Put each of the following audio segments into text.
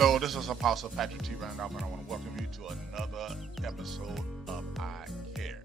Hello, this is Apostle Patrick T. Randolph, and I want to welcome you to another episode of I Care.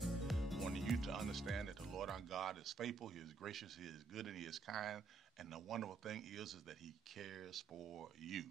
Wanting you to understand that the Lord our God is faithful, He is gracious, He is good, and He is kind. And the wonderful thing is, is that He cares for you.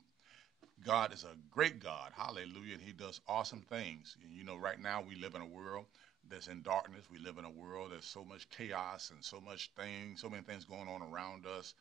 God is a great God, hallelujah, and He does awesome things. And you know, right now we live in a world that's in darkness. We live in a world that's so much chaos and so much things, so many things going on around us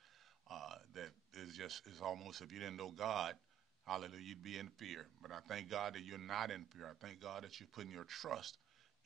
uh, that is just is almost if you didn't know God, hallelujah, you'd be in fear. But I thank God that you're not in fear. I thank God that you're putting your trust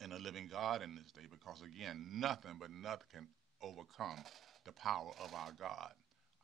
in a living God in this day because again, nothing but nothing can overcome the power of our God.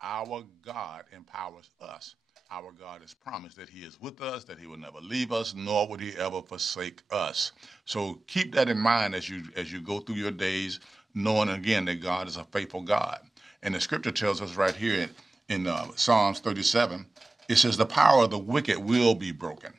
Our God empowers us. Our God has promised that He is with us, that He will never leave us, nor would He ever forsake us. So keep that in mind as you as you go through your days, knowing again that God is a faithful God. And the Scripture tells us right here in, in uh, Psalms 37, it says, "The power of the wicked will be broken,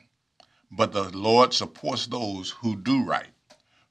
but the Lord supports those who do right."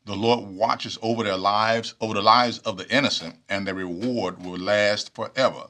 The Lord watches over their lives, over the lives of the innocent, and their reward will last forever.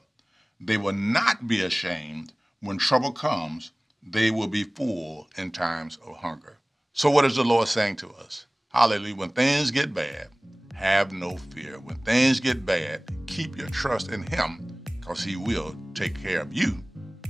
They will not be ashamed when trouble comes. They will be full in times of hunger. So, what is the Lord saying to us? Hallelujah. When things get bad, have no fear. When things get bad, keep your trust in Him because He will take care of you.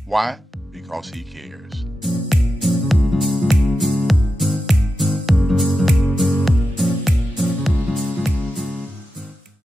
Why? Because He cares.